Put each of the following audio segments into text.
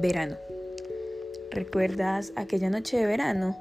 verano. ¿Recuerdas aquella noche de verano?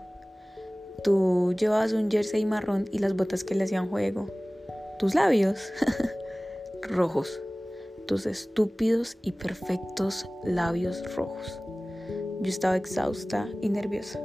Tú llevabas un jersey marrón y las botas que le hacían juego. Tus labios rojos. Tus estúpidos y perfectos labios rojos. Yo estaba exhausta y nerviosa.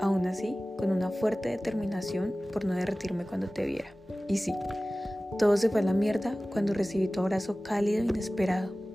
Aún así, con una fuerte determinación por no derretirme cuando te viera. Y sí, todo se fue a la mierda cuando recibí tu abrazo cálido e inesperado.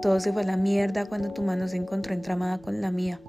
Todo se fue a la mierda cuando tu mano se encontró entramada con la mía.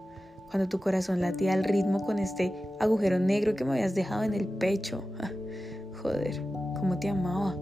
Cuando tu corazón latía al ritmo con este agujero negro que me habías dejado en el pecho. Joder, cómo te amaba.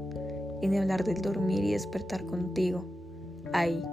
Y ni hablar del dormir y despertar contigo. Ahí,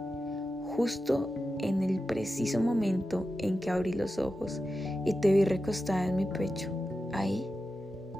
justo en el preciso momento en que abrí los ojos y te vi recostada en mi pecho. Ahí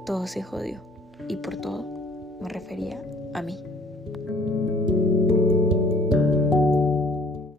todo se jodió. Y por todo me refería a mí.